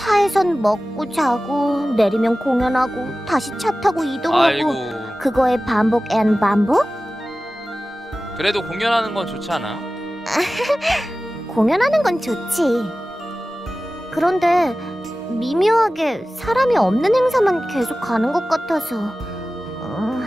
차에선 먹고 자고 내리면 공연하고 다시 차 타고 이동하고 아이고 그거의 반복 and 반복? 그래도 공연하는 건 좋지 않아? 공연하는 건 좋지. 그런데 미묘하게 사람이 없는 행사만 계속 가는 것 같아서 어...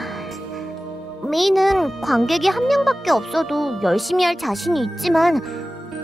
me는 관객이 한 명밖에 없어도 열심히 할 자신이 있지만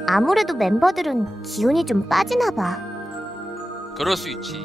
아무래도 멤버들은 기운이 좀 빠지나 봐. 그럴 수 있지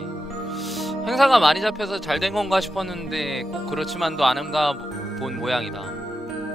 행사가 많이 잡혀서 잘 된 건가 싶었는데 꼭 그렇지만도 않은가 본 모양이다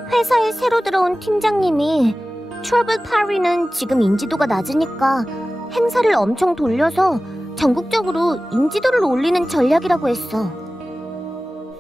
회사에 새로 들어온 팀장님이 트러블 파리는 지금 인지도가 낮으니까 행사를 엄청 돌려서 전국적으로 인지도를 올리는 전략이라고 했어.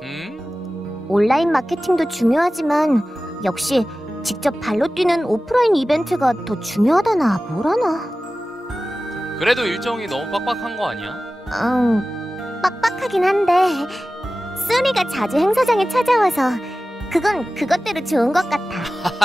음? 온라인 마케팅도 중요하지만 역시 직접 발로 뛰는 오프라인 이벤트가 더 중요하다나 뭐라나. 그래도 일정이 너무 빡빡한 거 아니야? 음, 빡빡하긴 한데 쓰니가 자주 행사장에 찾아와서 그건 그것대로 좋은 것 같아.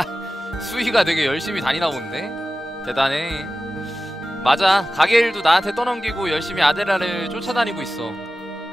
수희가 되게 열심히 다니나 본데? 대단해 맞아 가게 일도 나한테 떠넘기고 열심히 아데라를 쫓아다니고 있어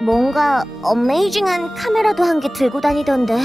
뭔가 어메이징한 카메라도 한 개 들고 다니던데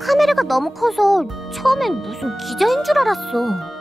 카메라가 너무 커서 처음엔 무슨 기자인 줄 알았어.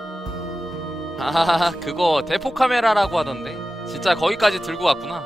아 그거 대포 카메라라고 하던데. 진짜 거기까지 들고 왔구나.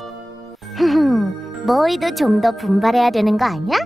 흠, 머리도 좀 더 분발해야 되는 거 아니야?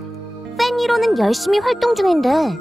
팬 1호는 열심히 활동 중인데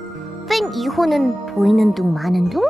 팬 2호는 보이는 둥 마는 둥?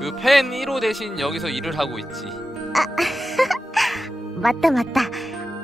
그 팬 1호 대신 여기서 일을 하고 있지. 맞다 맞다.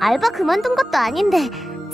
알바 그만둔 것도 아닌데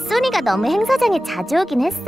소니가 너무 행사장에 자주 오긴 했어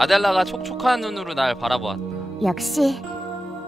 아델라가 촉촉한 눈으로 날 바라보았다. 역시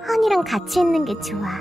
헌이랑 같이 있는 게 좋아.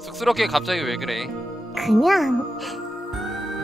쑥스럽게 갑자기 왜 그래? 그냥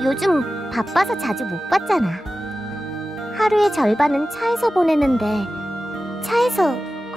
요즘 바빠서 자주 못 봤잖아. 하루의 절반은 차에서 보내는데 차에서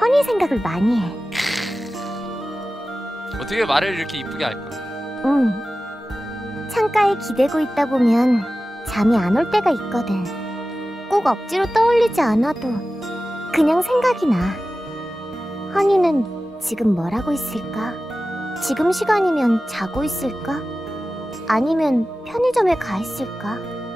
헌이 생각을 많이 해. 어떻게 말을 이렇게 이쁘게 할까? 응. 창가에 기대고 있다 보면 잠이 안 올 때가 있거든. 꼭 억지로 떠올리지 않아도 그냥 생각이 나. 허니는 지금 뭘 하고 있을까? 지금 시간이면 자고 있을까? 아니면 편의점에 가 있을까?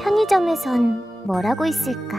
편의점에선 뭘 하고 있을까?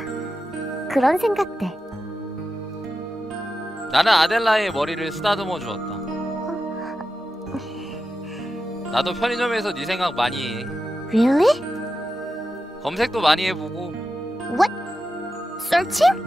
그런 생각들. 나는 아델라의 머리를 쓰다듬어 주었다 나도 편의점에서 네 생각 많이 해 Really? 검색도 많이 해보고 What? Searching?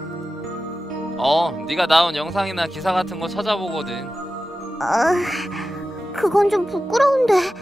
어 네가 나온 영상이나 기사 같은 거 찾아보거든 어, 그건 좀 부끄러운데.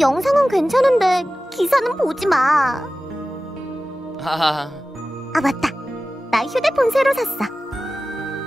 영상은 괜찮은데 기사는 보지 마. 하하하 아 맞다. 나 휴대폰 새로 샀어.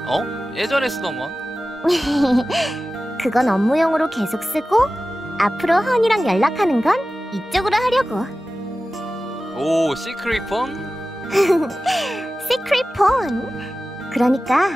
어? 예전에 쓰던 건? 그건 업무용으로 계속 쓰고 앞으로 헌이랑 연락하는 건 이쪽으로 하려고. 오 secret phone? secret phone. 그러니까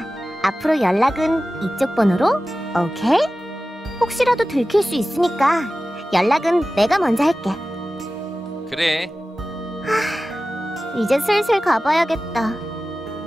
앞으로 연락은 이쪽 번호로 오케이? 혹시라도 들킬 수 있으니까 연락은 내가 먼저 할게. 그래 이제 슬슬 가봐야겠다.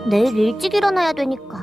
내일 일찍 일어나야 되니까.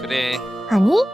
그래 아니?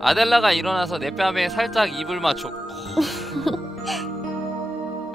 아델라가 일어나서 내 뺨에 살짝 입을 맞춰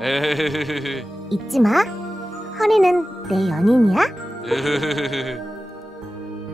에헤헤헤 잊지 마. 허니는 내 연인이야?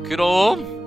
그럼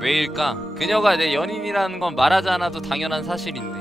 왜일까? 그녀가 내 연인이라는 건 말하지 않아도 당연한 사실인데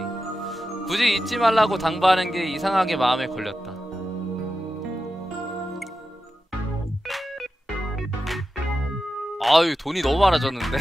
굳이 잊지 말라고 당부하는 게 이상하게 마음에 걸렸다. 아유 돈이 너무 많아졌는데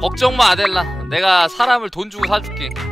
걱정 마 아델라 내가 사람을 돈 주고 사줄게 어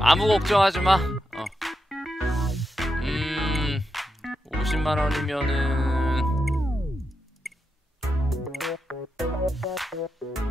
아무 걱정하지 마 어. 음 50만 원이면은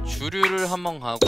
주류를 한 번 가고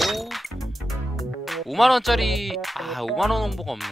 5만 원짜리 아 5만 원 홍보가 없네.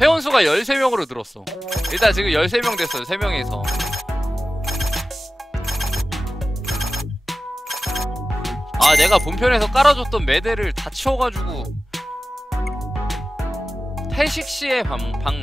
회원수가 13명으로 늘었어. 일단 지금 13명 됐어요. 3명에서. 아 내가 본편에서 깔아줬던 매대를 다 치워가지고 태식 씨의 방, 방문.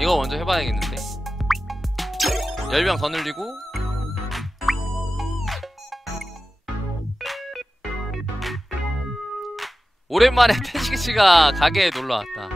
이거 먼저 해봐야겠는데. 열병 더 늘리고. 오랜만에 태식 씨가 가게에 놀러 왔다.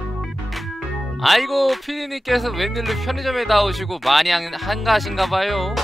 아이고 피디님께서 웬일로 편의점에 나오시고 많이 한- 한가하신가봐요.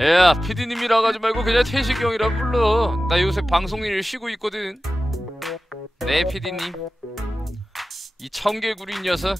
야 피디님이라 하지 말고 그냥 태식이 형이라 불러. 나 요새 방송일 쉬고 있거든. 네 피디님. 이 청개구리 녀석.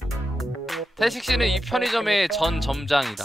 태식 씨는 이 편의점의 전 점장이다.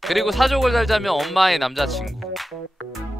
그리고 사족을 달자면 엄마의 남자친구.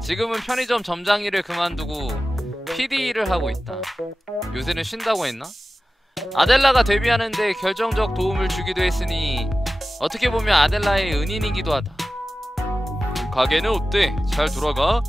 지금은 편의점 점장 일을 그만두고 PD 일을 하고 있다. 요새는 쉰다고 했나? 아델라가 데뷔하는데 결정적 도움을 주기도 했으니 어떻게 보면 아델라의 은인이기도 하다. 가게는 어때? 잘 돌아가?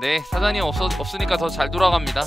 네, 사장님 없어, 없으니까 더 잘 돌아갑니다.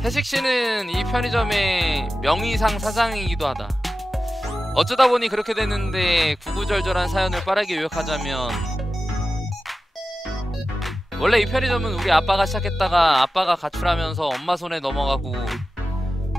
태식 씨는 이 편의점의 명의상 사장이기도 하다. 어쩌다 보니 그렇게 됐는데 구구절절한 사연을 빠르게 요약하자면 원래 이 편의점은 우리 아빠가 시작했다가 아빠가 가출하면서 엄마 손에 넘어가고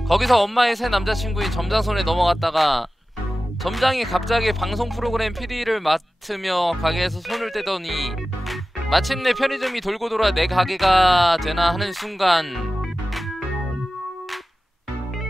거기서 엄마의 새 남자친구인 점장 손에 넘어갔다가 점장이 갑자기 방송 프로그램 PD를 맡으며 가게에서 손을 떼더니 마침내 편의점이 돌고 돌아 내 가게가 되나 하는 순간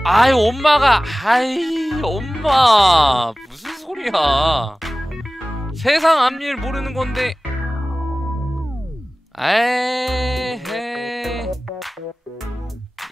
아이 엄마가 아이 엄마 무슨 소리야? 세상 앞일 모르는 건데. 에헤.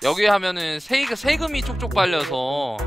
여기 하면은 세금, 세금이 쪽쪽 빨려서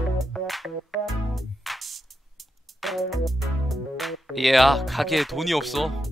얘야 가게에 돈이 없어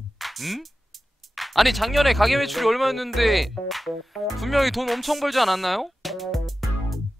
응? 아니 작년에 가게 매출이 얼마였는데 분명히 돈 엄청 벌지 않았나요?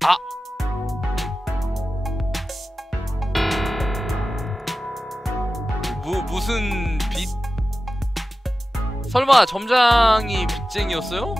아 무, 무슨 빚 설마 점장이 빚쟁이였어요?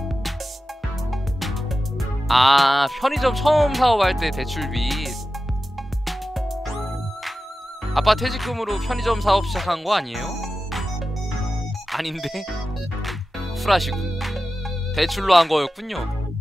아 편의점 처음 사업할 때 대출 빚 아빠 퇴직금으로 편의점 사업 시작한 거 아니에요? 아닌데? 쿨하시군 대출로 한 거였군요.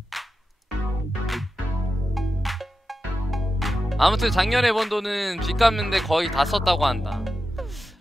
아무튼 작년에 번 돈은 빚 갚는데 거의 다 썼다고 한다.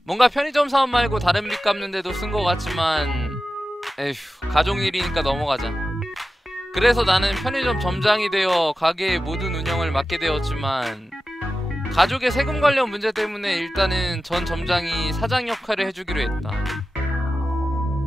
뭔가 편의점 사업 말고 다른 빚 갚는데도 쓴것 같지만 에휴 가족 일이니까 넘어가자. 그래서 나는 편의점 점장이 되어 가게의 모든 운영을 맡게 되었지만 가족의 세금 관련 문제 때문에 일단은 전 점장이 사장 역할을 해주기로 했다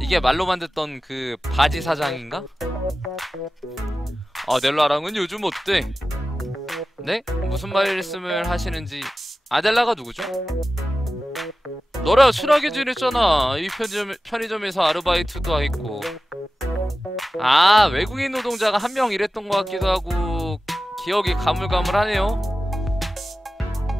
이게 말로만 듣던 그 바지 사장인가? 아델라랑은 요즘 어때? 네? 무슨 말씀을 하시는지 아델라가 누구죠? 너랑 친하게 지냈잖아. 이 편의점, 편의점에서 아르바이트도 했고. 아, 외국인 노동자가 한 명 일했던 것 같기도 하고 기억이 가물가물하네요.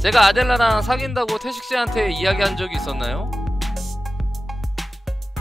제가 아델라랑 사귄다고 태식 씨한테 이야기한 적이 있었나요?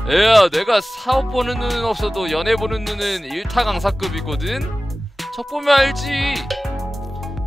애야, 내가 사업 보는 눈은 없어도 연애 보는 눈은 일타강사급이거든. 척 보면 알지.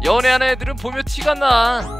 연애하는 애들은 보면 티가 나.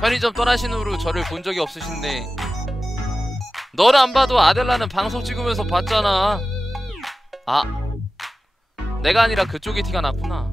편의점 떠나신 후로 저를 본 적이 없으신데 너를 안 봐도 아델라는 방송 찍으면서 봤잖아 아 내가 아니라 그쪽이 티가 났구나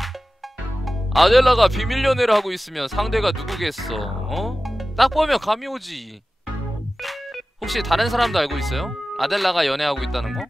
아델라가 비밀 연애를 하고 있으면 상대가 누구겠어 어? 딱 보면 감이 오지 혹시 다른 사람도 알고 있어요? 아델라가 연애하고 있다는 거?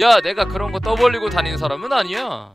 야 내가 그런 거 떠벌리고 다니는 사람은 아니야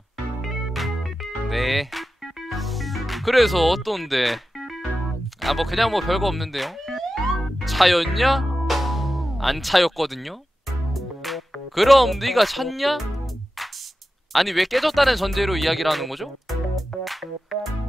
네 그래서 어떤데 아 뭐 그냥 뭐 별거 없는데요 차였냐? 안 차였거든요 그럼 네가 찼냐? 아니 왜 깨졌다는 전제로 이야기를 하는 거죠?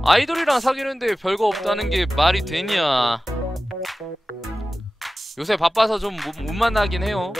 아이돌이랑 사귀는데 별거 없다는 게 말이 되냐 요새 바빠서 좀 못 만나긴 해요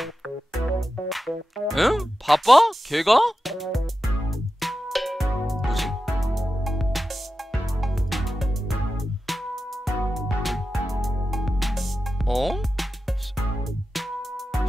응? 바빠? 걔가? 뭐지? 어?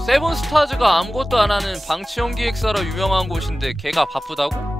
세븐스타즈가 아무것도 안 하는 방치형 기획사로 유명한 곳인데 걔가 바쁘다고?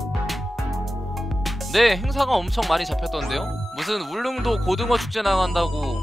네, 행사가 엄청 많이 잡혔던데요? 무슨 울릉도 고등어 축제 나간다고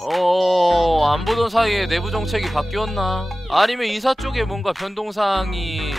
어, 안 보던 사이에 내부 정책이 바뀌었나? 아니면 이사 쪽에 뭔가 변동사항이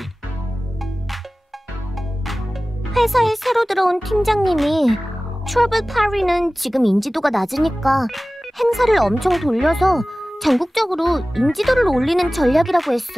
회사에 새로 들어온 팀장님이 트러블 파리는 지금 인지도가 낮으니까 행사를 엄청 돌려서 전국적으로 인지도를 올리는 전략이라고 했어.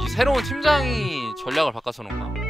이 새로운 팀장이 전략을 바꿔서 놓은가?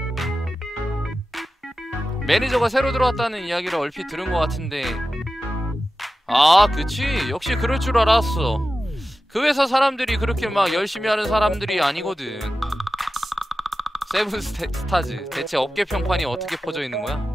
매니저가 새로 들어왔다는 이야기를 얼핏 들은 것 같은데 아 그치 역시 그럴 줄 알았어 그 회사 사람들이 그렇게 막 열심히 하는 사람들이 아니거든 세븐 스타- 스타즈 대체 업계 평판이 어떻게 퍼져 있는 거야?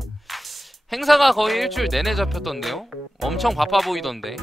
행사가 거의 일주일 내내 잡혔던데요? 엄청 바빠 보이던데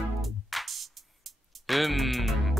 음...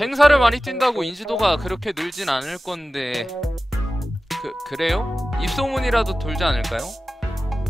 행사를 많이 뛴다고 인지도가 그렇게 늘진 않을 건데 그, 그래요? 입소문이라도 돌지 않을까요?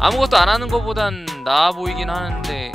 아무것도 안 하는 것보단 나아 보이긴 하는데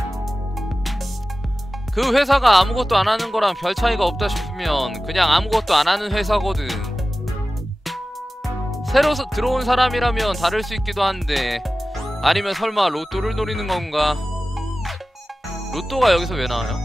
그 회사가 아무것도 안 하는 거랑 별 차이가 없다 싶으면 그냥 아무것도 안 하는 회사거든 새로 서- 들어온 사람이라면 다를 수 있기도 한데 아니면 설마 로또를 노리는 건가? 로또가 여기서 왜 나와요?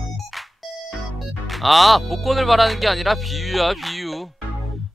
아 복권을 말하는 게 아니라 비유야 비유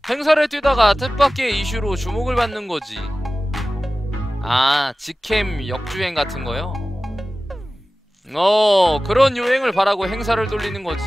행사를 뛰다가 뜻밖의 이슈로 주목을 받는 거지 아 직캠 역주행 같은 거요? 어 그런 유행을 바라고 행사를 돌리는 거지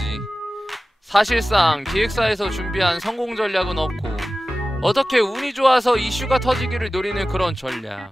사실상 기획사에서 준비한 성공 전략은 없고 어떻게 운이 좋아서 이슈가 터지기를 노리는 그런 전략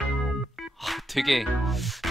아, 되게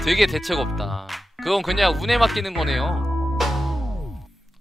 되게 대책 없다 그건 그냥 운에 맡기는 거네요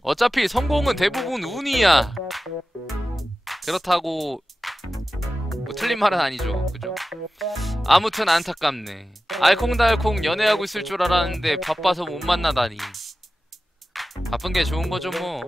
어차피 성공은 대부분 운이야. 그렇다고 뭐 틀린 말은 아니죠. 그죠? 아무튼 안타깝네. 알콩달콩 연애하고 있을 줄 알았는데 바빠서 못 만나다니. 바쁜 게 좋은 거죠 뭐.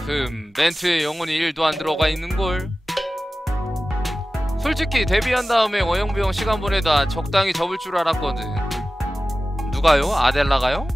흠, 멘트에 영혼이 1도 안 들어가 있는 걸. 솔직히 데뷔한 다음에 어영부영 시간 보내다 적당히 접을 줄 알았거든. 누가요? 아델라가요?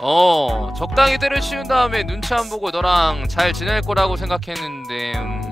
어 적당히 때를 치운 다음에 눈치 안 보고 너랑 잘 지낼 거라고 생각했는데 음.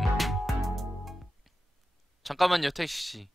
잠깐만요 태식씨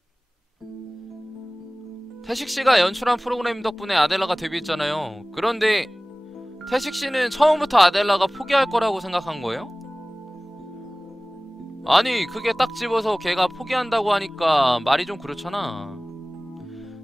태식씨가 연출한 프로그램 덕분에 아델라가 데뷔했잖아요 그런데 태식씨는 처음부터 아델라가 포기할 거라고 생각한 거예요? 아니 그게 딱 집어서 걔가 포기한다고 하니까 말이 좀 그렇잖아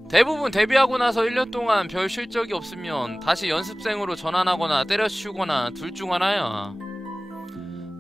대부분 데뷔하고 나서 1년 동안 별 실적이 없으면 다시 연습생으로 전환하거나 때려치우거나 둘 중 하나야.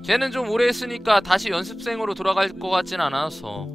걔는 좀 오래 했으니까 다시 연습생으로 돌아갈 것 같진 않아서.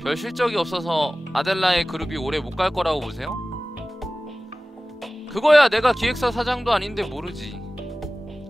별 실적이 없어서 아델라의 그룹이 오래 못 갈 거라고 보세요? 그거야 내가 기획사 사장도 아닌데 모르지.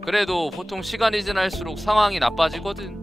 그래도 보통 시간이 지날수록 상황이 나빠지거든.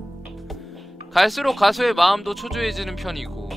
갈수록 가수의 마음도 초조해지는 편이고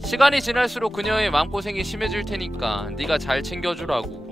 시간이 지날수록 그녀의 마음고생이 심해질 테니까 네가 잘 챙겨주라고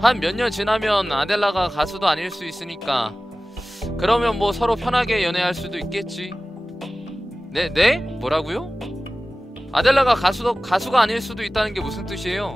한 몇 년 지나면 아델라가 가수도 아닐 수 있으니까 그러면 뭐 서로 편하게 연애할 수도 있겠지 네? 네? 뭐라고요? 아델라가 가수도, 가수가 아닐 수도 있다는 게 무슨 뜻이에요?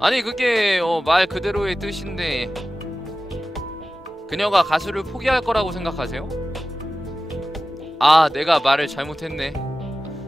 아니 그게 어, 말 그대로의 뜻인데 그녀가 가수를 포기할 거라고 생각하세요? 아 내가 말을 잘못했네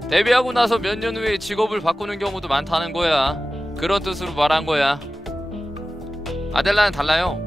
데뷔하고 나서 몇 년 후에 직업을 바꾸는 경우도 많다는 거야 그런 뜻으로 말한 거야 아델라는 달라요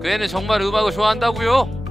그 애는 정말 음악을 좋아한다고요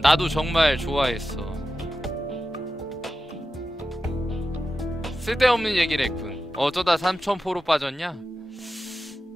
나도 정말 좋아했어 쓸데없는 얘기를 했군 어쩌다 삼천포로 빠졌냐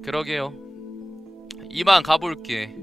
그러게요 이만 가볼게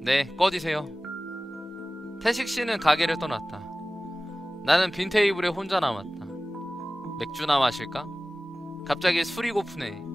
네 꺼지세요 태식 씨는 가게를 떠났다. 나는 빈 테이블에 혼자 남았다. 맥주나 마실까? 갑자기 술이 고프네.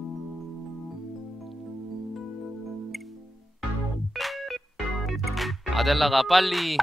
아델라가 빨리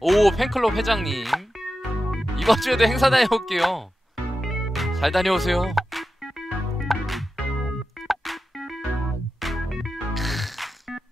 오 팬클럽 회장님 이번 주에도 행사 다녀올게요. 잘 다녀오세요.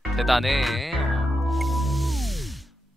크, 대단해.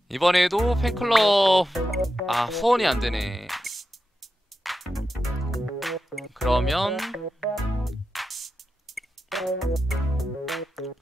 이번에도 팬클럽 아 후원이 안되네 그러면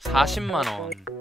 40만원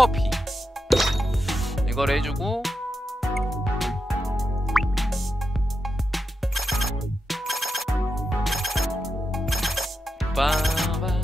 커피. 이걸 해주고. 빠밤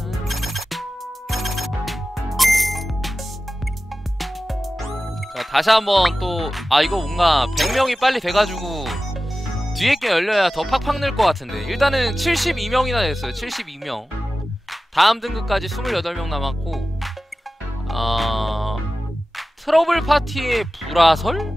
자, 다시 한번 또 아 이거 뭔가 100명이 빨리 돼가지고 뒤에 게 열려야 더 팍팍 늘 것 같은데. 일단은 72명이나 됐어요. 72명. 다음 등급까지 28명 남았고. 아 트러블 파티의 불화설?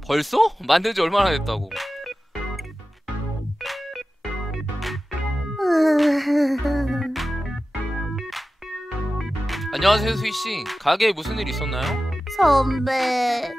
벌써? 만든 지 얼마나 됐다고 안녕하세요 수희씨 가게에 무슨 일 있었나요? 선배,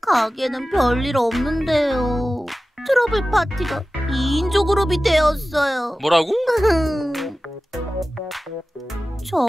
가게는 별일 없는데요. 트러블 파티가 2인조 그룹이 되었어요. 뭐라고? 저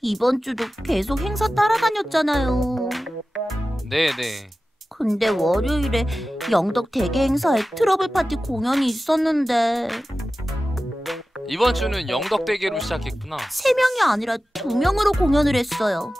이번 주도 계속 행사 따라다녔잖아요. 네네 근데 월요일에 영덕 대게 행사에 트러블 파티 공연이 있었는데 이번 주는 영덕 대게로 시작했구나 세 명이 아니라 두 명으로 공연을 했어요.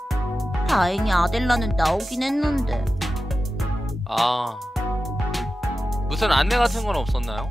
다행히 아델라는 나오긴 했는데 아 무슨 안내 같은 건 없었나요?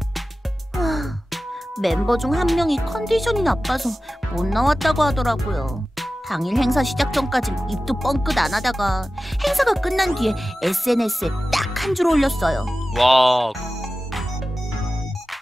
하, 멤버 중 한 명이 컨디션이 나빠서 못 나왔다고 하더라고요. 당일 행사 시작 전까진 입도 뻥끗 안 하다가 행사가 끝난 뒤에 SNS에 딱 한 줄 올렸어요. 와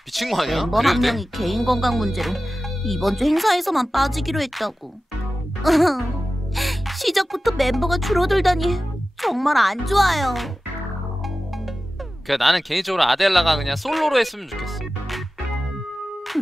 미친 거 아니야? 멤버 한 그래도 돼? 명이 개인 건강 문제로 이번 주 행사에서만 빠지기로 했다고. 시작부터 멤버가 줄어들다니 정말 안 좋아요. 그 나는 개인적으로 아델라가 그냥 솔로로 했으면 좋겠어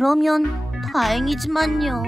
그러면 다행이지만요.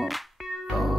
어,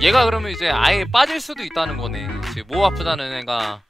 얘가 그러면 이제 아예 빠질 수도 있다는 거네 지금 목 아프다는 애가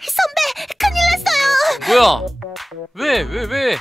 선배 큰일 났어요. 뭐야 왜 왜 왜,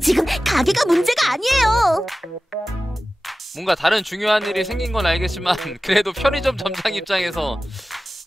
지금 가게가 문제가 아니에요. 뭔가 다른 중요한 일이 생긴 건 알겠지만 그래도 편의점 점장 입장에서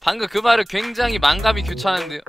방금 그 말을 굉장히 만감이 교차하는데요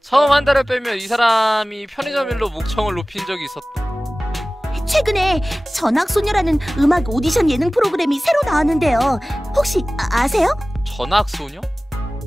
처음 한 달을 빼면 이 사람이 편의점 일로 목청을 높인 적이 있었다 최근에 전학소녀라는 음악 오디션 예능 프로그램이 새로 나왔는데요. 혹시 아, 아세요? 전학소녀?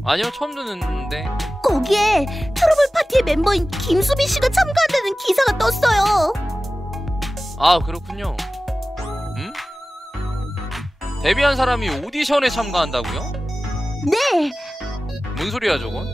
아니요 처음 듣는데 거기에 트러블 파티의 멤버인 김수빈 씨가 참가한다는 기사가 떴어요. 아 그렇군요. 음? 데뷔한 사람이 오디션에 참가한다고요? 네, 뭔 소리야 저건?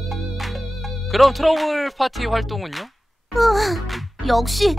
그럼 트러블 파티 활동은요? 역시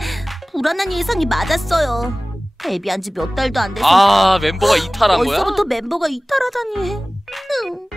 불안한 예상이 맞았어요. 데뷔한 지 몇 달도 안 돼서 아 멤버가 이탈한 거야? 벌써부터 멤버가 이탈하다니. 음.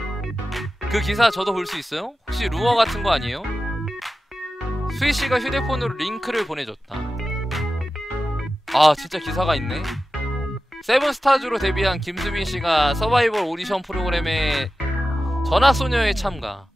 그 기사 저도 볼 수 있어요? 혹시 루어 같은 거 아니에요? 수희 씨가 휴대폰으로 링크를 보내줬다. 아 진짜 기사가 있네. 세븐스타즈로 데뷔한 김수빈 씨가 서바이벌 오디션 프로그램에 전학소녀에 참가.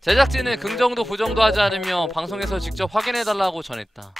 제작진은 긍정도 부정도 하지 않으며 방송에서 직접 확인해달라고 전했다.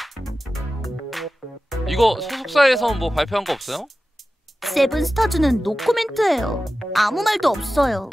이거 소속사에서 뭐 발표한 거 없어요? 세븐스타즈는 노코멘트예요. 아무 말도 없어요.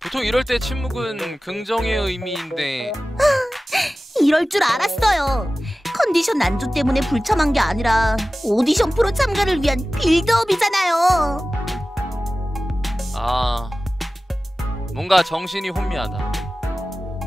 보통 이럴 때 침묵은 긍정의 의미인데 이럴 줄 알았어요. 컨디션 난조 때문에 불참한 게 아니라 오디션 프로 참가를 위한 빌드업이잖아요. 아 뭔가 정신이 혼미하다.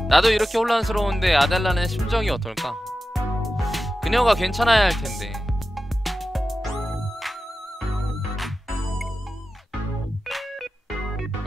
나도 이렇게 혼란스러운데 아델라는 심정이 어떨까? 그녀가 괜찮아야 할 텐데.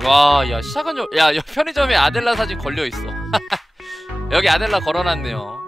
와야 시작은 좀- 야, 야 편의점에 아델라 사진 걸려있어. 여기 아델라 걸어놨네요. 어.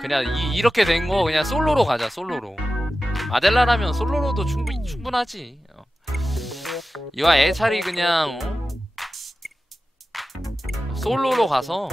그냥 이, 이렇게 된 거 그냥 솔로로 가자 솔로로 아델라라면 솔로로도 충분 충분하지. 어. 이와 애찰이 그냥 어? 솔로로 가서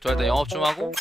저 일단 영업 좀 하고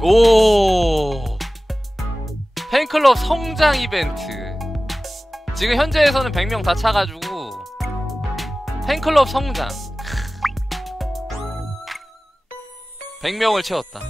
오. 팬클럽 성장 이벤트. 지금 현재에서는 100명 다 차가지고 팬클럽 성장. 100명을 채웠다. 와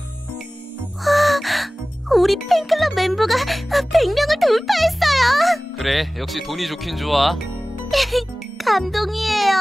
우리 팬클럽 멤버가 100명을 돌파했어요. 그래 역시 돈이 좋긴 좋아. 감동이에요.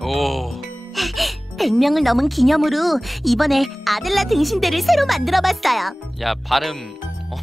오. 100명을 넘은 기념으로 이번에 아델라 등신대를 새로 만들어봤어요. 야 발음, 어,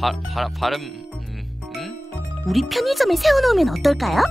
바, 바, 발음, 음, 음? 우리 편의점에 세워놓으면 어떨까요?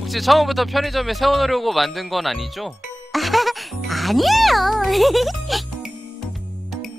혹시 처음부터 편의점에 세워놓으려고 만든 건 아니죠? 아니에요.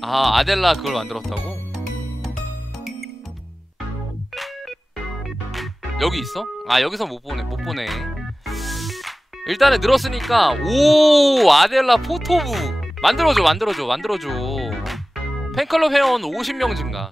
아, 아델라 그걸 만들었다고? 여기 있어? 아, 여기서 못 보네, 못 보네. 일단은 늘었으니까, 오, 아델라 포토북. 만들어줘, 만들어줘, 만들어줘. 팬클럽 회원 50명 증가.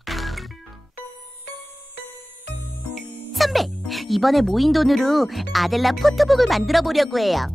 선배, 이번에 모인 돈으로 아델라 포토북을 만들어 보려고 해요.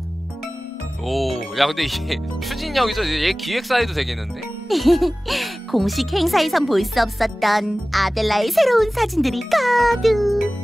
오, 야, 근데 이게 추진력이죠? 얘 기획사 해도 되겠는데? 공식 행사에선 볼 수 없었던 아델라의 새로운 사진들이 가득.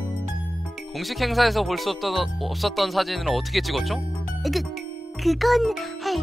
공식 행사에서 볼 수 없던, 없었던 사진은 어떻게 찍었죠? 그 그건 할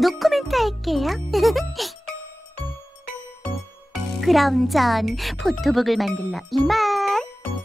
노코멘트 할게요. 그럼 전 포토북을 만들러 이만.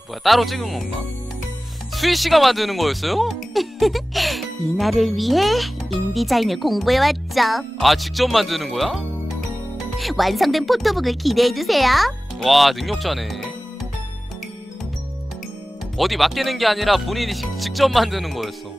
뭐야, 따로 찍은 건가? 수희 씨가 만드는 거였어요? 이날을 위해 인디자인을 공부해 왔죠. 아, 직접 만드는 거야? 완성된 포토북을 기대해 주세요. 와 능력자네 어디 맡기는 게 아니라 본인이 직- 직접 만드는 거였어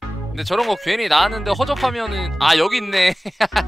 근데 저런 거 괜히 나왔는데 허접하면은 아 여기 있네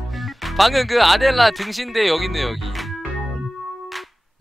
방금 그 아델라 등신대 여기 있네 여기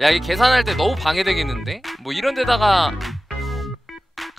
야 이 계산할 때 너무 방해되겠는데? 뭐 이런 데다가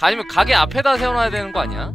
아니면 가게 앞에다 세워놔야 되는 거 아니야?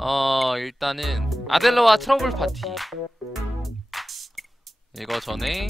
어 일단은 아델라와 트러블 파티 이거 전에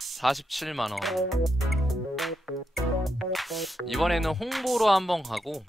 47만원. 이번에는 홍보로 한번 가고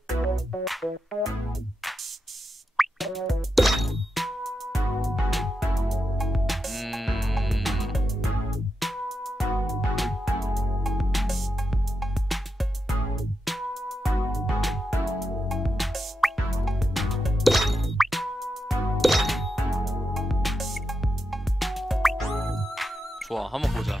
한번 보자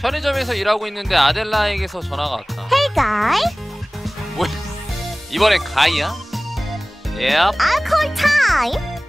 편의점에서 일하고 있는데 아델라에게서 전화가 왔다 Hey guys, 이번엔 가이야? Yep, alcohol time.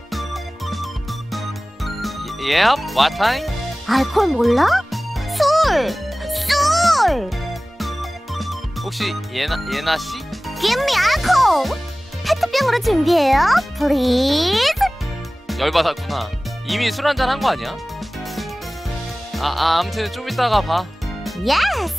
yep, what time? 알코올 몰라? 술, 술. 혹시 예나, 예나 씨? Give me alcohol. 페트병으로 준비해요, please. 열받았구나 이미 술 한잔 한 거 아니야? 아, 아 아무튼 좀 이따가 봐. Yes.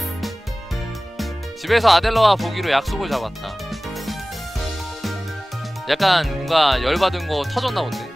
집에서 아델라와 보기로 약속을 잡았다. 약간 뭔가 열받은 거 터졌나 본데?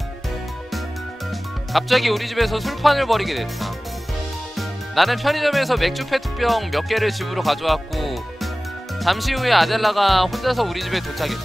갑자기 우리 집에서 술판을 벌이게 됐다. 나는 편의점에서 맥주 페트병 몇 개를 집으로 가져왔고 잠시 후에 아델라가 혼자서 우리 집에 도착했다.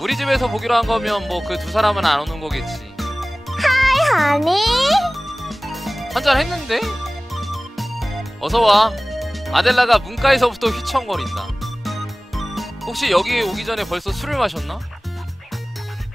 우리 집에서 보기로 한 거면 뭐 그 두 사람은 안 오는 거겠지. Honey. 한잔 했는데? 어서와 아델라가 문가에서부터 휘청거린다 혹시 여기 오기 전에 벌써 술을 마셨나?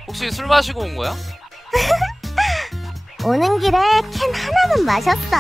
혹시 술 마시고 온 거야? 오는 길에 캔 하나만 마셨어.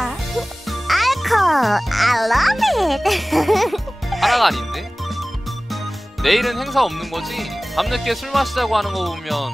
알코올, I love it. 하나가 아닌데? 내일은 행사 없는 거지? 밤늦게 술 마시자고 하는 거 보면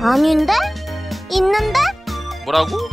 아닌데? 있는데? 뭐라고?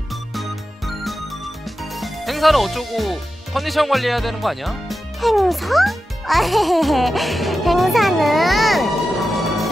행사는 어쩌고 컨디션 관리해야 되는 거 아니야? 행사? 행사는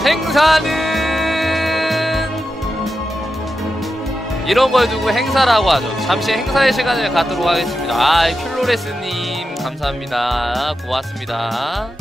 행사는 이런 걸 두고 행사라고 하죠. 잠시 행사의 시간을 갖도록 하겠습니다. 아, 큐로레스님 감사합니다. 고맙습니다.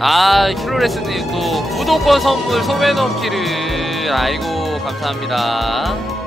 아, 큐로레스님 또 구독권 선물 소매 넣기를 아이고 감사합니다.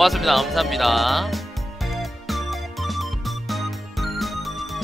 고맙습니다. 감사합니다.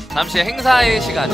잠시 행사의 시간에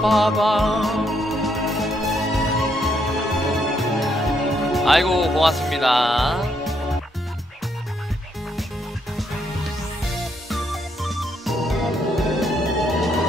빠밤. 아이고 고맙습니다.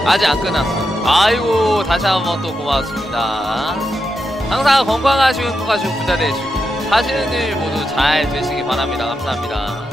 아직 안 끝났어. 아이고 다시 한번 또 고맙습니다. 항상 건강하시고 행복하시고 부자 되시고 하시는 일 모두 잘 되시기 바랍니다. 감사합니다.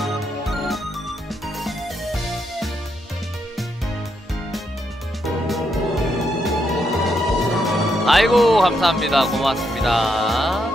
아이고 감사합니다. 고맙습니다.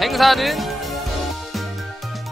행사는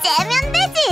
째면 되지.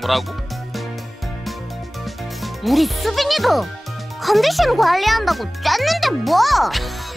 뭐라고? 우리 수빈이도 컨디션 관리한다고 짰는데 뭐?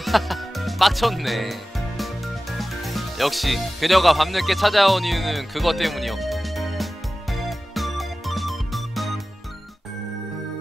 빡쳤네. 역시 그녀가 밤늦게 찾아온 이유는 그것 때문이었고.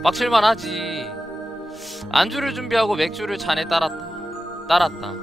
빡칠만 하지. 안주를 준비하고 맥주를 잔에 따랐다. 따랐다.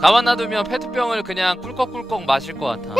가만 놔두면 페트병을 그냥 꿀꺽꿀꺽 마실 것 같아.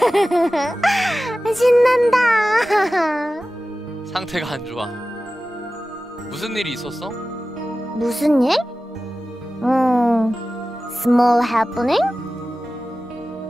신난다. 상태가 안 좋아. 무슨 일이 있었어? 무슨 일? 음, small happening?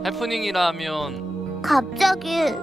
해프닝이라면 갑자기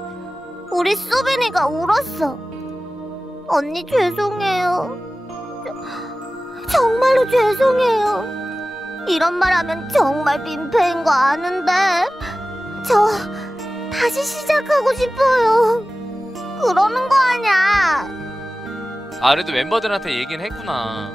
우리 수빈이가 울었어. 언니 죄송해요. 저- 정말로 죄송해요. 이런 말 하면 정말 민폐인 거 아는데 저 다시 시작하고 싶어요. 그러는 거 아니야. 아 그래도 멤버들한테 얘기는 했구나.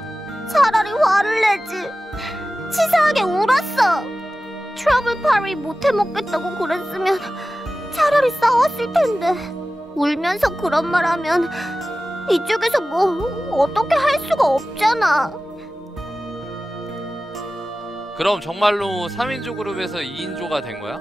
차라리 화를 내지. 치사하게 울었어. 트러블 파리 못해 먹겠다고 그랬으면 차라리 싸웠을 텐데. 울면서 그런 말 하면 이쪽에서 뭐 어떻게 할 수가 없잖아. 그럼 정말로 3인조 그룹에서 2인조가 된 거야?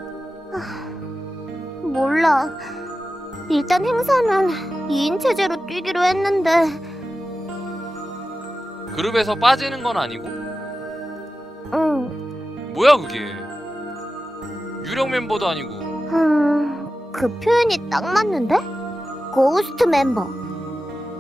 몰라. 일단 행사는 2인 체제로 뛰기로 했는데 그룹에서 빠지는 건 아니고? 응. 뭐야 그게? 유령 멤버도 아니고 음, 그 표현이 딱 맞는데? ghost 멤버.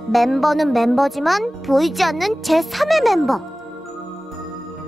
멤버는 멤버지만 보이지 않는 제3의 멤버.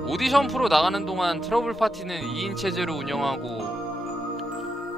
오디션 프로 나가는 동안 트러블 파티는 2인 체제로 운영하고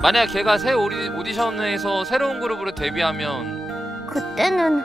만약 걔가 새 오디, 오디션에서 새로운 그룹으로 데뷔하면 그때는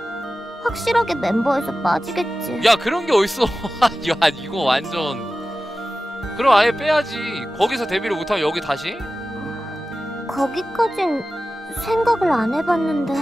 확실하게 멤버에서 빠지겠지. 야 그런 게 어딨어 야 이거 완전 그럼 아예 빼야지 거기서 데뷔를 못하면 여기 다시? 거기까진 생각을 안 해봤는데.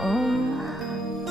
음,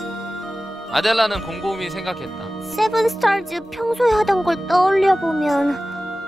아델라는 곰곰이 생각했다 세븐스타즈 평소에 하던 걸 떠올려 보면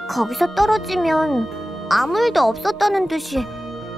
거기서 떨어지면 아무 일도 없었다는 듯이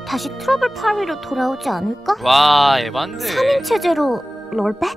다시 트러블 파티로 돌아오지 않을까? 와 에반데 3인 체제로 rollback?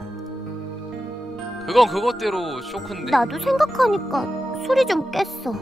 그건 그것대로 쇼크인데 나도 생각하니까 술이 좀 깼어.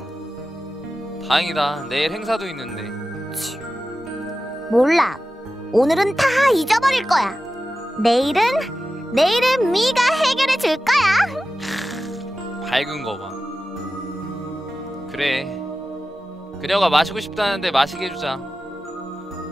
다행이다 내일 행사도 있는데 치. 몰라. 오늘은 다 잊어버릴 거야. 내일은 내일은 미가 해결해 줄 거야. 밝은 거 봐. 그래. 그녀가 마시고 싶다는데 마시게 해주자.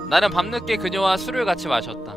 나는 밤늦게 그녀와 술을 같이 마셨다.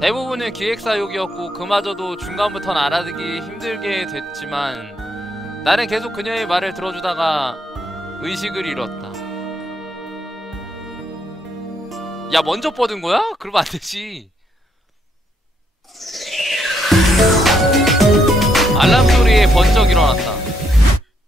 대부분은 기획사 욕이었고 그마저도 중간부턴 알아듣기 힘들게 됐지만 나는 계속 그녀의 말을 들어주다가 의식을 잃었다. 야 먼저 뻗은 거야? 그러면 안 되지. 알람 소리에 번쩍 일어났다.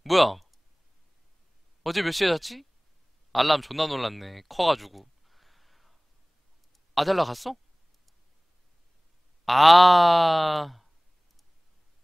뭐야? 어제 몇 시에 잤지? 알람 존나 놀랐네. 커가지고. 아델라 갔어? 아.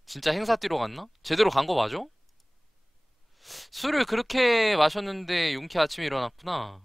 진짜 행사 뛰러 갔나? 제대로 간 거 맞아? 술을 그렇게 마셨는데 용케 아침에 일어났구나.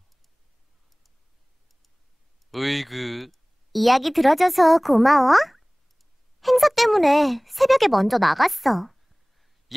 으이그. 이야기 들어줘서 고마워. 행사 때문에 새벽에 먼저 나갔어.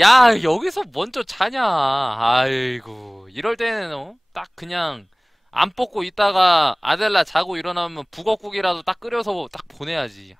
야, 여기서 먼저 자냐. 아이고. 이럴 때는, 어? 딱 그냥, 안 뽑고 있다가 아델라 자고 일어나면 북어국이라도 딱 끓여서 딱 보내야지. 하,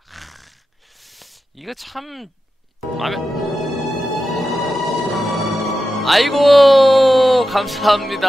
이거 참, 마음에, 아이고, 감사합니다.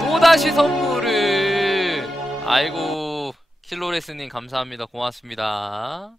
또다시 선물을, 아이고, 킬로레스님 감사합니다. 고맙습니다.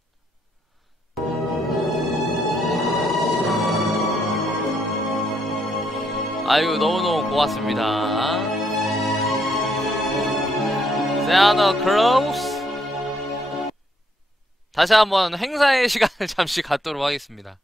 아이고 너무너무 고맙습니다. 세아나 크로스 다시 한번 행사의 시간을 잠시 갖도록 하겠습니다.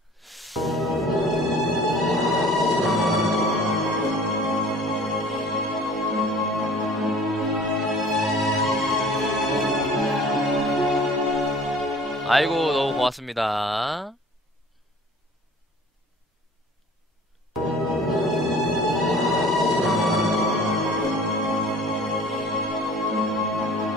아이고 너무 고맙습니다.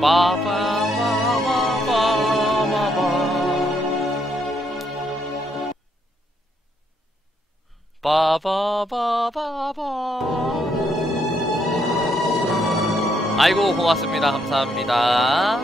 빠바바바바바 빠바바바바바 아이고 고맙습니다 감사합니다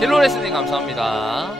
딜로레스님 감사합니다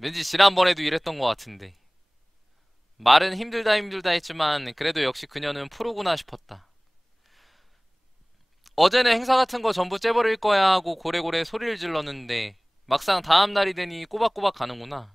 왠지 지난번에도 이랬던 것 같은데 말은 힘들다 힘들다 했지만 그래도 역시 그녀는 프로구나 싶었다. 어제는 행사 같은 거 전부 째버릴 거야 하고 고래고래 소리를 질렀는데 막상 다음 날이 되니 꼬박꼬박 가는구나.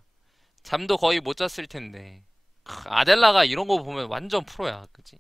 잠도 거의 못 잤을 텐데. 크, 아델라가 이런 거 보면 완전 프로야, 그지?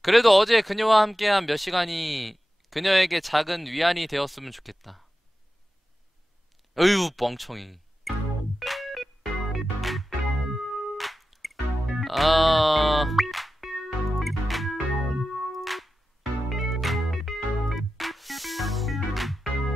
그래도 어제 그녀와 함께한 몇 시간이 그녀에게 작은 위안이 되었으면 좋겠다. 어휴, 뻥청이. 아...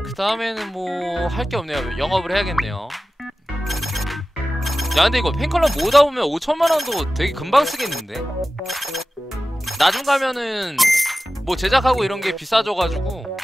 그 다음에는 뭐 할 게 없네요. 영업을 해야겠네요. 야 근데 이거 팬클럽 모으다 보면 5천만원도 되게 금방 쓰겠는데? 나중 가면은 뭐 제작하고 이런 게 비싸져가지고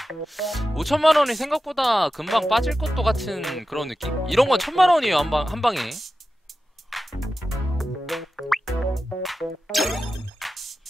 5천만 원이 생각보다 금방 빠질 것도 같은 그런 느낌? 이런 건 천만 원이에요 한 방, 한 방에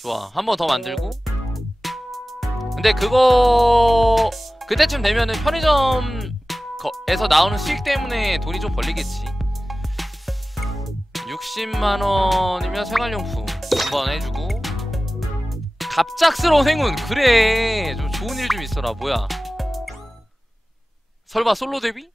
좋아. 한 번 더 만들고. 근데 그거 그때쯤 되면은 편의점에서 나오는 수익 때문에 돈이 좀 벌리겠지. 60만원이면 생활용품 한번 해주고. 갑작스러운 행운! 그래! 좀 좋은 일 좀 있어라. 뭐야? 설마 솔로 데뷔?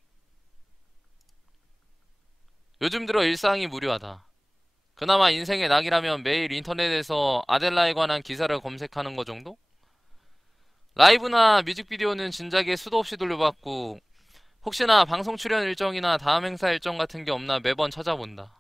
요즘 들어 일상이 무료하다 그나마 인생의 낙이라면 매일 인터넷에서 아델라에 관한 기사를 검색하는 거 정도? 라이브나 뮤직비디오는 진작에 수도 없이 돌려봤고 혹시나 방송 출연 일정이나 다음 행사 일정 같은 게 없나 매번 찾아본다.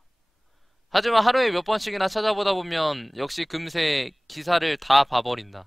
하지만 하루에 몇 번씩이나 찾아보다 보면 역시 금세 기사를 다 봐버린다.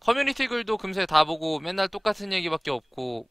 커뮤니티 글도 금세 다 보고 맨날 똑같은 얘기밖에 없고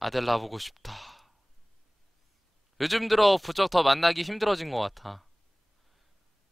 아델라 보고 싶다. 요즘 들어 부쩍 더 만나기 힘들어진 것 같아.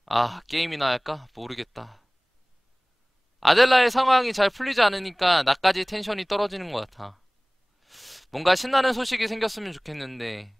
아, 게임이나 할까? 모르겠다. 아델라의 상황이 잘 풀리지 않으니까 나까지 텐션이 떨어지는 것 같아. 뭔가 신나는 소식이 생겼으면 좋겠는데.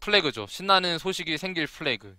flag죠. 신나는 소식이 생길 flag.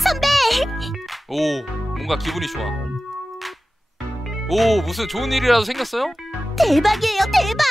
선배! 오, 뭔가 기분이 좋아. 오, 무슨 좋은 일이라도 생겼어요? 대박이에요, 대박!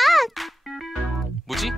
뭐지?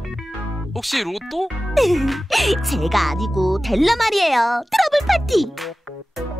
혹시 로또? 제가 아니고 델라 말이에요. 트러블 파티.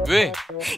왜?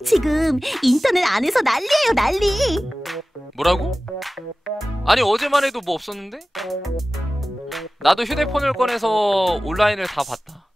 지금 인터넷 안에서 난리예요, 난리. 뭐라고? 아니 어제만 해도 뭐 없었는데? 나도 휴대폰을 꺼내서 온라인을 다 봤다.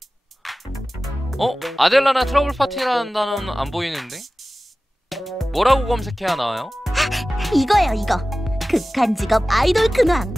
어? 아델라나 트러블 파티라는 단어는 안 보이는데? 뭐라고 검색해야 나와요? 이거예요, 이거. 극한 직업 아이돌 근황.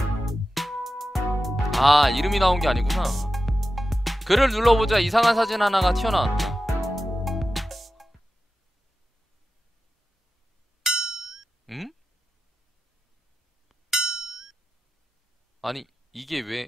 아 이름이 나온 게 아니구나. 글을 눌러보자 이상한 사진 하나가 튀어나왔다. 응? 아니 이게 왜?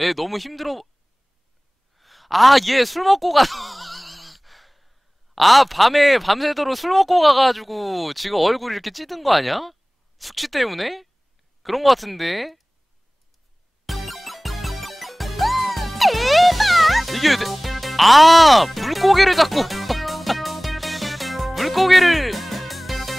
애 너무 힘들어. 아, 얘 술 먹고 가. 아, 밤에 밤새도록 술 먹고 가가지고 지금 얼굴 이렇게 찌든 거 아니야? 숙취 때문에? 그런 거 같은데. 대박! 이게? 아, 물고기를 잡고 물고기를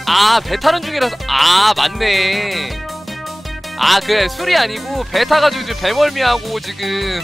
아, 배 타는 중이라서 아, 맞네. 아 그래 술이 아니고 배 타가지고 지금 배멀미하고 지금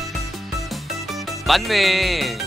맞네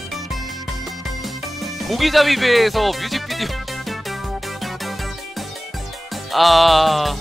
고기잡이 배에서 뮤직비디오 아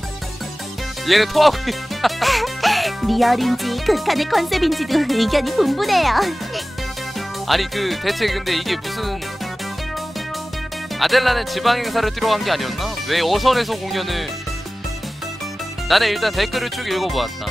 얘는 토하고 있... 리얼인지 극한의 컨셉인지도 의견이 분분해요. 아니 그 대체 근데 이게 무슨 아델라는 지방 행사를 뛰러 간 게 아니었나? 왜 어선에서 공연을 나는 일단 댓글을 쭉 읽어보았다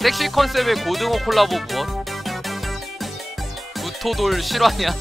섹시 컨셉의 고등어 콜라보 무엇? 구토돌 실화냐?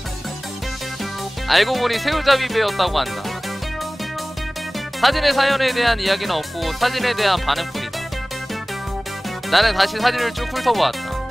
알고 보니 새우잡이 배였다고 한다 사진의 사연에 대한 이야기는 없고 사진에 대한 반응뿐이다 나는 다시 사진을 쭉 훑어보았다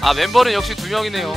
아 멤버는 역시 두 명이네요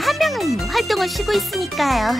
한 명은 활동을 쉬고 있으니까요.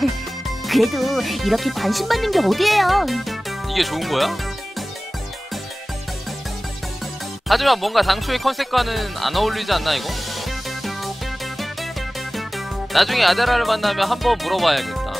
그래도 이렇게 관심 받는 게 어디예요? 이게 좋은 거야? 하지만 뭔가 당초의 컨셉과는 안 어울리지 않나 이거? 나중에 아데라를 만나면 한번 물어봐야겠다.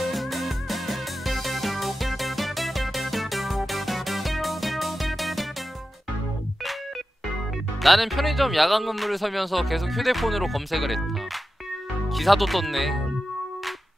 나는 편의점 야간 근무를 서면서 계속 휴대폰으로 검색을 했다. 기사도 떴네.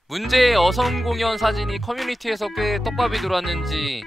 문제의 어선 공연 사진이 커뮤니티에서 꽤 떡밥이 돌았는지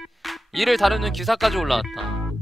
이를 다루는 기사까지 올라왔다.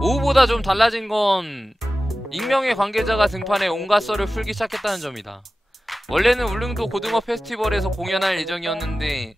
오후보다 좀 달라진 건 익명의 관계자가 등판해 온갖 썰을 풀기 시작했다는 점이다. 원래는 울릉도 고등어 페스티벌에서 공연할 예정이었는데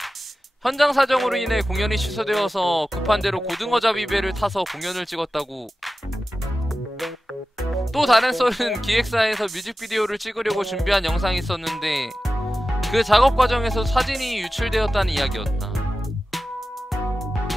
현장 사정으로 인해 공연이 취소되어서 급한 대로 고등어 잡이배를 타서 공연을 찍었다고 또 다른 썰은 기획사에서 뮤직비디오를 찍으려고 준비한 영상이 있었는데 그 작업 과정에서 사진이 유출되었다는 이야기였다.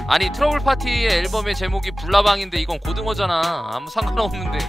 아니 트러블 파티의 앨범의 제목이 불나방인데 이건 고등어잖아. 아무 상관없는데.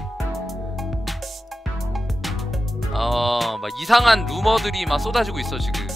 막 이상한 루머들이 막 쏟아지고 있어 지금.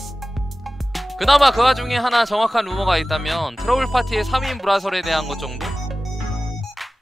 그나마 그 와중에 하나 정확한 루머가 있다면 트러블 파티의 3인 불화설에 대한 것 정도?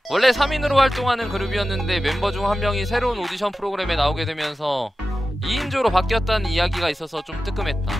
원래 3인으로 활동하는 그룹이었는데 멤버 중 한 명이 새로운 오디션 프로그램에 나오게 되면서 2인조로 바뀌었다는 이야기가 있어서 좀 뜨끔했다.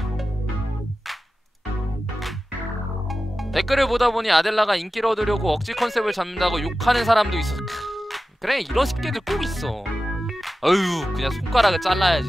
댓글을 보다 보니 아델라가 인기를 얻으려고 억지 컨셉을 잡는다고 욕하는 사람도 있어. 크, 그래 이런 새끼들 꼭 있어. 어휴 그냥 손가락을 잘라야지.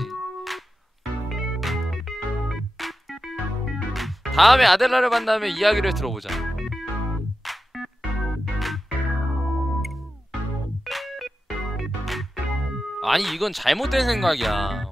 다음에 아델라를 만나면 이야기를 들어보자. 아니 이건 잘못된 생각이야.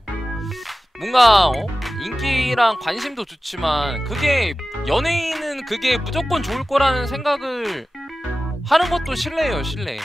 뭔가 어? 인기랑 관심도 좋지만 그게 연예인은 그게 무조건 좋을 거라는 생각을 하는 것도 실례예요 실례.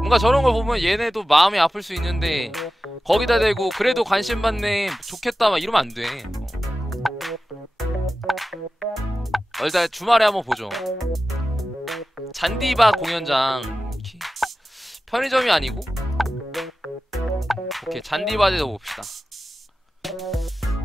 뭔가 저런 걸 보면 얘네도 마음이 아플 수 있는데 거기다 대고 그래도 관심 받네 좋겠다 막 이러면 안 돼. 어, 일단 주말에 한번 보죠. 잔디바 공연장. 키- 편의점이 아니고? 오케이 잔디바에서 봅시다.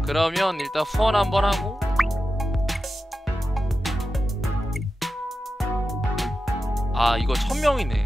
그러면 일단 후원 한번 하고. 아 이거 1000명이네.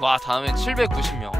와 다음에 790명.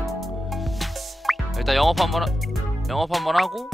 일단 영업 한번 하, 영업 한번 하고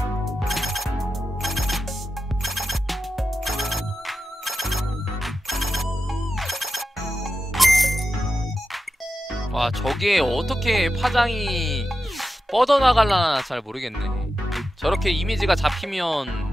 와 저게 어떻게 파장이 뻗어나갈라나 잘 모르겠네 저렇게 이미지가 잡히면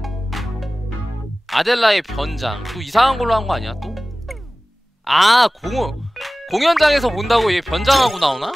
아델라의 변장 또 이상한 걸로 한 거 아니야 또? 아공 공연장에서 본다고 얘 변장하고 나오나?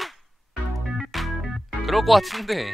그럴 것 같은데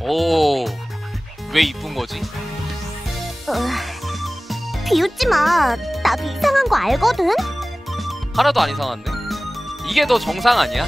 오 왜 이쁜 거지? 비웃지 마. 나도 이상한 거 알거든. 하나도 안 이상한데? 이게 더 정상 아니야?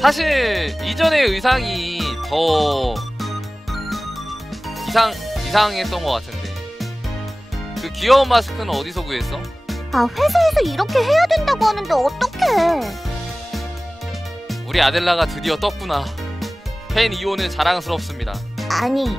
사실 이전의 의상이 더 이상 이상했던 것 같은데 그 귀여운 마스크는 어디서 구했어? 아 회사에서 이렇게 해야 된다고 하는데 어떡해? 우리 아델라가 드디어 떴구나 팬 이호는 자랑스럽습니다 아니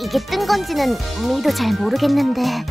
이게 뜬 건지는 미도 잘 모르겠는데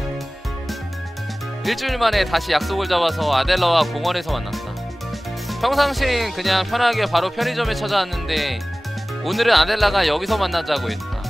일주일 만에 다시 약속을 잡아서 아델라와 공원에서 만났다 평상시엔 그냥 편하게 바로 편의점에 찾아왔는데 오늘은 아델라가 여기서 만나자고 했다.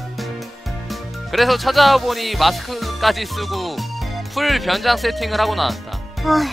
그래서 찾아와 보니 마스크까지 쓰고 풀 변장 세팅을 하고 나왔다. 아휴,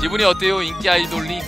기분이 어때요, 인기 아이돌님?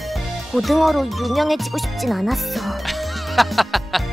고등어로 유명해지고 싶진 않았어.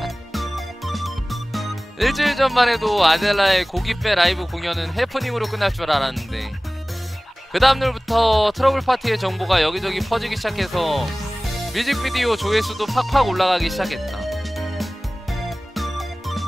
일주일 전만 해도 아델라의 고깃배 라이브 공연은 해프닝으로 끝날 줄 알았는데 그 다음날부터 트러블 파티의 정보가 여기저기 퍼지기 시작해서 뮤직비디오 조회수도 팍팍 올라가기 시작했다.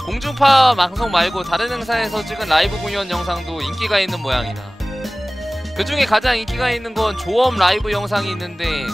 공중파 방송 말고 다른 행사에서 찍은 라이브 공연 영상도 인기가 있는 모양이다. 그 중에 가장 인기가 있는 건 조업 라이브 영상이 있는데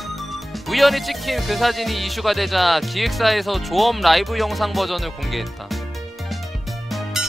우연히 찍힌 그 사진이 이슈가 되자 기획사에서 조업 라이브 영상 버전을 공개했다.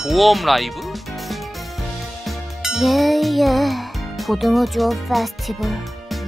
조업 라이브? 예예, 고등어 주어 페스티벌.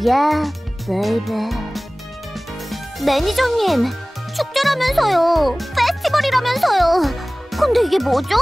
Yeah, baby. 매니저님, 축제라면서요. 페스티벌이라면서요. 근데 이게 뭐죠?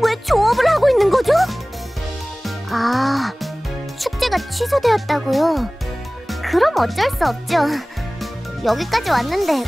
왜 조업을 하고 있는 거죠? 아, 축제가 취소되었다고요? 그럼 어쩔 수 없죠. 여기까지 왔는데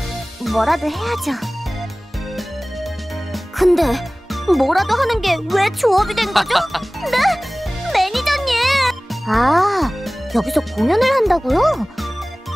뭐라도 해야죠. 근데 뭐라도 하는 게 왜 조업이 된 거죠? 네? 매니저님! 아, 여기서 공연을 한다고요?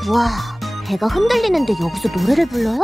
와, 배가 흔들리는데 여기서 노래를 불러요?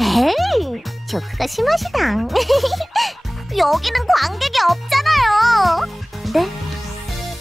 에이, 조크가 심하시당. 여기는 관객이 없잖아요. 네?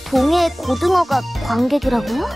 동해 고등어가 관객이라고요?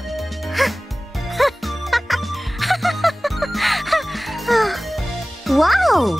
Wow!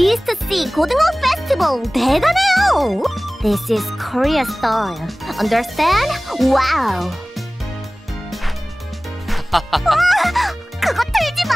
East Sea 고등어 페스티벌 대단해요! This is Korea style. Understand? Wow! 그거 틀지 마!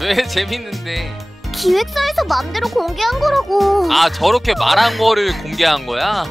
왜 재밌는데? 기획사에서 맘대로 공개한 거라고. 아 저렇게 말한 거를 공개한 거야?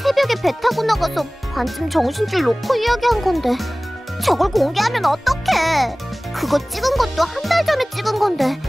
새벽에 배 타고 나가서 반쯤 정신줄 놓고 이야기한 건데 저걸 공개하면 어떡해? 그거 찍은 것도 한 달 전에 찍은 건데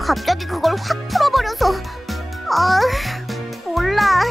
갑자기 그걸 확 풀어버려서 아 몰라.